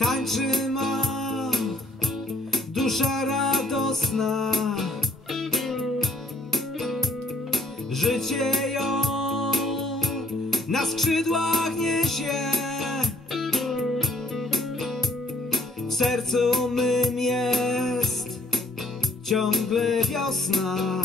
Tańczy ma dusza radosna. Życie ją na skrzydłach niesie. W sercu mym jest ciągle wiosna.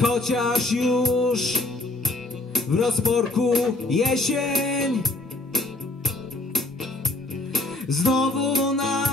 Chociaż już w rozporku jesień Znowu na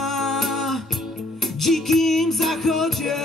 dzikim zachodzie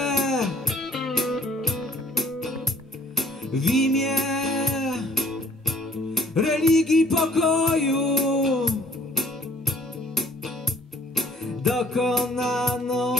W imię religii pokoju Dokonano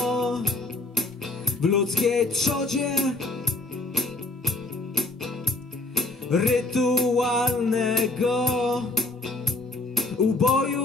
w ludzkiej trzodzie rytualnego uboju.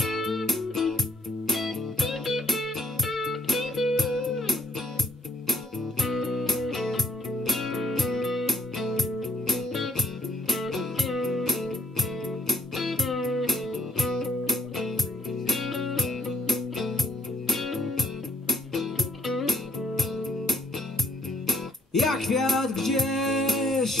Jak kwiat gdzieś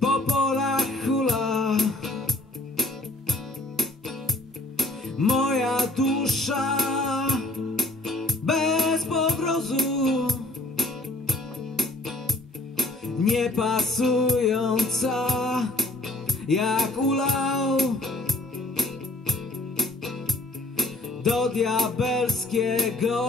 po polach hula. Moja dusza bez powrozu Nie pasująca jak ulał. Do diabelskiego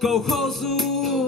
kołchozu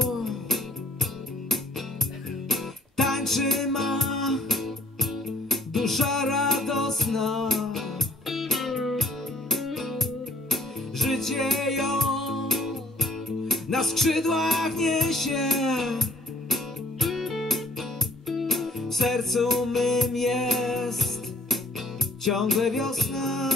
tańczy ma dusza radosna. Życie ją na skrzydłach niesie. W sercu mym jest ciągle wiosna.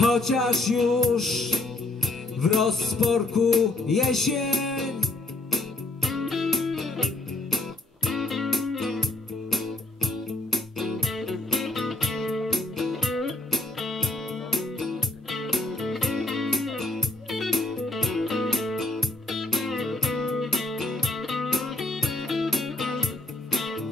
Chociaż już w rozporku jesień